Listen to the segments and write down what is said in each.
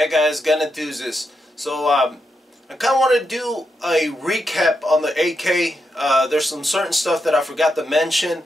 Hey guys, Gun Enthusiast. So um, I kind of want to do a recap on the AK. Uh, there's some certain stuff that I forgot to mention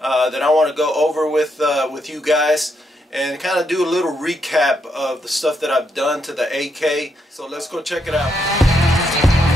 uh, that I want to go over with uh, with you guys and kind of do a little recap of the stuff that I've done to the AK. So let's go check it out.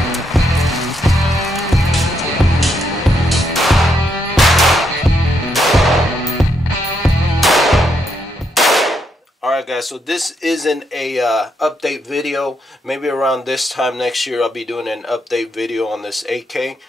Guys, so this isn't a uh, update video. Maybe around this time next year I'll be doing an update video on this AK.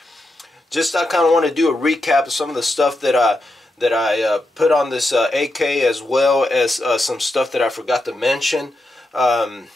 Just I kind of want to do a recap of some of the stuff that I that I uh, put on this uh, AK as well as uh, some stuff that I forgot to mention. Um,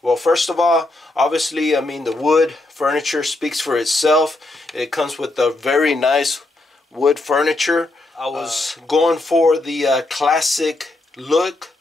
well, first of all, obviously, I mean the wood furniture speaks for itself. It comes with a very nice wood furniture. I was going for the uh, classic look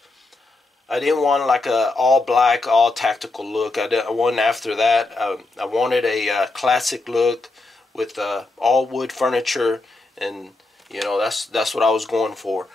I didn't want like a all black, all tactical look. I, didn't, I wanted after that. Um, I wanted a uh, classic look with uh, all wood furniture, and you know that's that's what I was going for.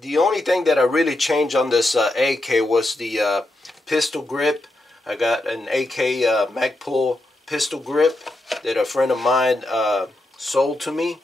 The only thing that I really changed on this uh, AK was the uh, pistol grip. I got an AK uh, Magpul pistol grip that a friend of mine uh, sold to me,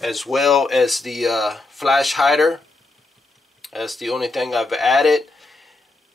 as well as the flash hider that's the only thing I've added.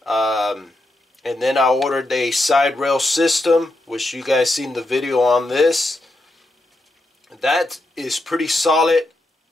Um, and then I ordered a side rail system, which you guys seen the video on this. That is pretty solid.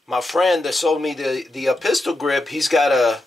My friend that sold me the, the uh, pistol grip, he's got a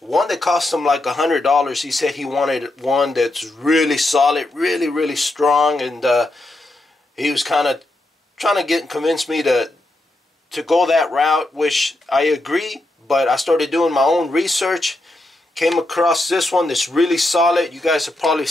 one that cost him like a hundred dollars. He said he wanted one that's really solid, really, really strong, and uh, he was kind of trying to get convince me to to go that route, which I agree but I started doing my own research. Came across this one that's really solid. You guys have probably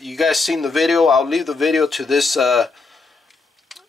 you guys seen the video. I'll leave the video to this uh,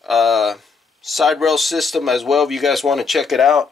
uh, side rail system as well if you guys want to check it out.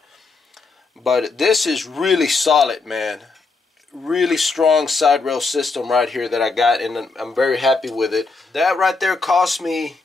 But this is really solid man. Really strong side rail system right here that I got and I'm very happy with it. That right there cost me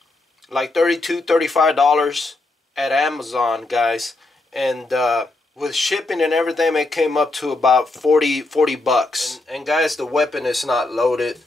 like 32 35 dollars at Amazon guys. And uh, with shipping and everything it came up to about 40 40 bucks. And, and, guys the weapon is not loaded.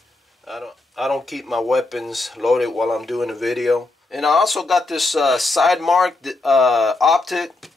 I don't I don't keep my weapons loaded while I'm doing a video. And I also got this uh, Sightmark uh, optic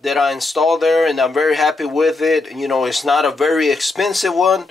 that I installed there and I'm very happy with it. You know it's not a very expensive one.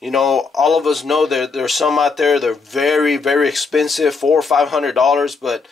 You know all of us know that there's some out there they're very very expensive four or five hundred dollars but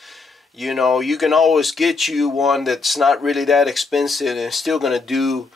you know you can always get you one that's not really that expensive and still going to do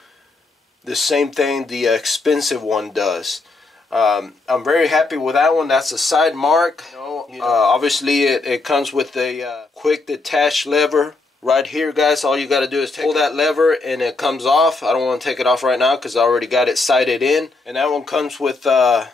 the same thing the expensive one does. Um, I'm very happy with that one. That's a Sightmark. You know, uh, obviously it, it comes with a uh, quick detach lever right here guys. All you got to do is pull that lever and it comes off. I don't want to take it off right now because I already got it sighted in. And that one comes with uh,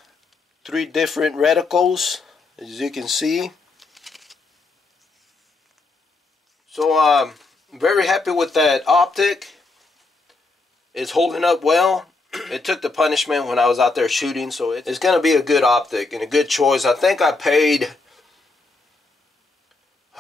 three different reticles as you can see So um, very happy with that optic. It's holding up well. it took the punishment when I was out there shooting, so it's going to be a good optic and a good choice. I think I paid,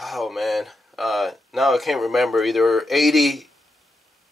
oh man, uh, now I can't remember, either 80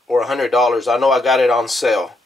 or $100. I know I got it on sale.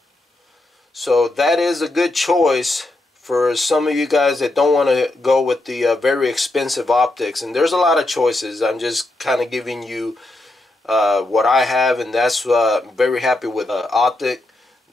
So that is a good choice for some of you guys that don't want to go with the uh, very expensive optics and there's a lot of choices. I'm just kind of giving you uh, what I have and that's uh, very happy with uh, optic.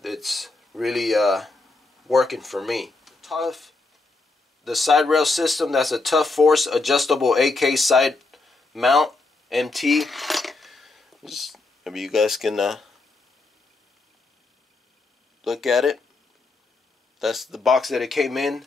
That's really uh, working for me. Tough. The side rail system that's a TufForce adjustable AK side mount MT just maybe you guys can uh, look at it that's the box that it came in.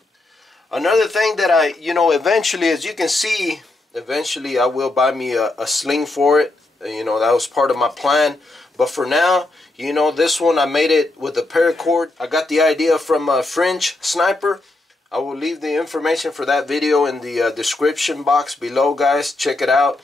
Another thing that I, you know, eventually, as you can see, eventually I will buy me a, a sling for it. You know, that was part of my plan. But for now, you know, this one I made it with a paracord. I got the idea from a French sniper. I will leave the information for that video in the uh, description box below, guys. Check it out.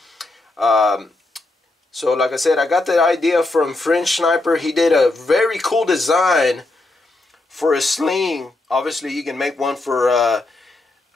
Um, so, like I said, I got the idea from French Sniper. He did a very cool design for a sling, obviously you can make one for uh,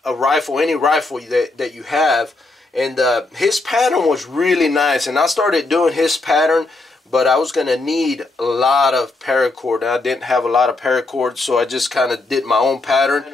a rifle, any rifle that, that you have. And uh, his pattern was really nice. And I started doing his pattern, but I was going to need a lot of paracord. I didn't have a lot of paracord, so I just kind of did my own pattern.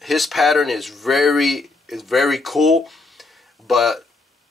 his pattern is very is very cool, but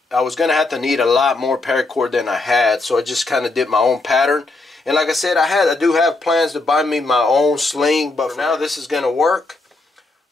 I was gonna have to need a lot more paracord than I had, so I just kind of did my own pattern. And like I said, I had I do have plans to buy me my own sling, but for now this is gonna work.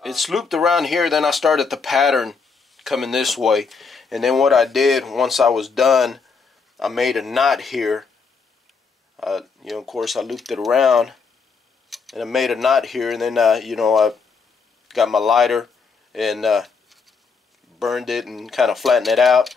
It's looped around here, then I started the pattern coming this way. And then what I did once I was done, I made a knot here. Uh, you know, of course, I looped it around and I made a knot here. And then, uh, you know, I got my lighter and uh, burned it and kind of flattened it out.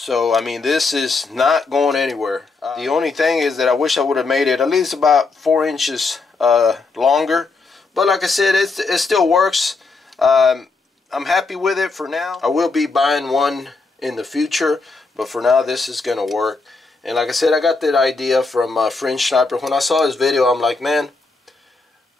So, I mean, this is not going anywhere. Uh, the only thing is that I wish I would have made it at least about four inches uh, longer. But like I said, it, it still works. Um, I'm happy with it for now. I will be buying one in the future, but for now this is going to work. And like I said, I got that idea from uh, Fringe Sniper. When I saw his video, I'm like, man,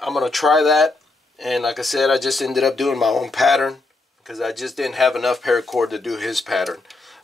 I'm going to try that. And like I said, I just ended up doing my own pattern because I just didn't have enough paracord to do his pattern.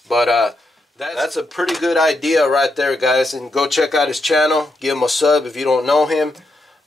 But uh, that's, that's a pretty good idea right there, guys. And go check out his channel. Give him a sub if you don't know him.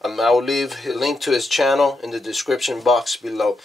Um, I will leave a link to his channel in the description box below.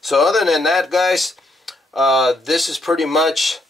So other than that, guys, uh, this is pretty much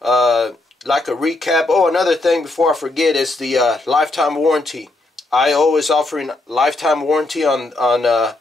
uh, like a recap. Oh, another thing before I forget is the uh, lifetime warranty. I.O. is offering lifetime warranty on on uh,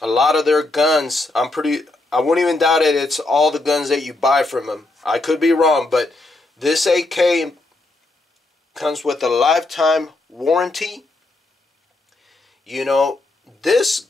a lot of their guns. I'm pretty. I wouldn't even doubt it. It's all the guns that you buy from them. I could be wrong, but this AK comes with a lifetime warranty. You know, this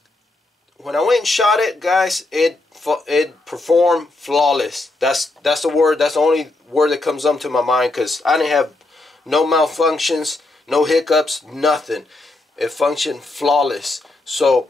when I went and shot it, guys, it it performed flawless. That's that's the word. That's the only word that comes up to my mind because I didn't have no malfunctions, no hiccups, nothing. It functioned flawless. So,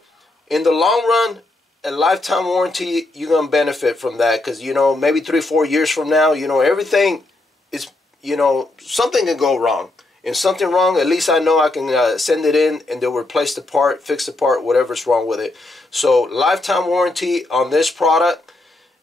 in the long run, a lifetime warranty, you're gonna benefit from that because you know maybe three, four years from now, you know everything is you know something can go wrong. If something wrong, at least I know I can uh, send it in and they'll replace the part, fix the part, whatever's wrong with it. So lifetime warranty on this product.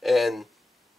And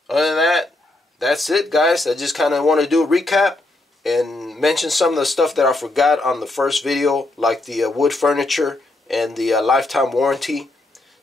other than that, that's it guys. I just kind of want to do a recap and mention some of the stuff that I forgot on the first video like the uh, wood furniture and the uh, lifetime warranty.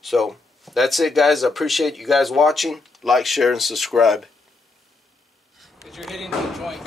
So that's it guys. I appreciate you guys watching. Like, share, and subscribe. Because you're hitting the joint.